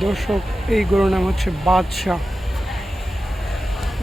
দর্শক, এই গরুর নাম হচ্ছে বাদশাহ।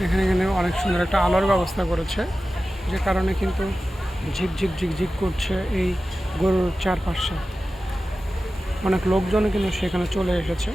এখানে এখানে অনেক সুন্দর একটা আলোর ব্যবস্থা করেছে, যে কারণে কিন্তু ঝিকঝিক ঝিকঝিক করছে এই গরুর চারপাশে। অনেক লোকজন কিন্তু সেখানে চলে এসেছে।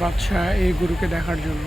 বাদশাহ এই গরুকে দেখার জন্য।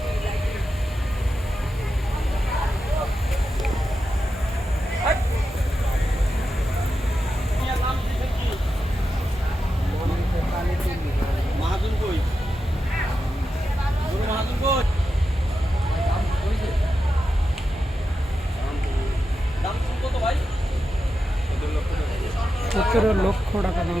সতেরো লক্ষ টাকা দাম।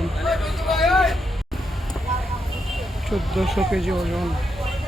চোদ্দশো কেজি ওজন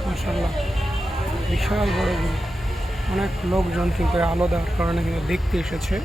মাসাল্লাহ বিশাল বড় অনেক লোকজন কিন্তু আলাদার কারণে কিন্তু দেখতে এসেছে।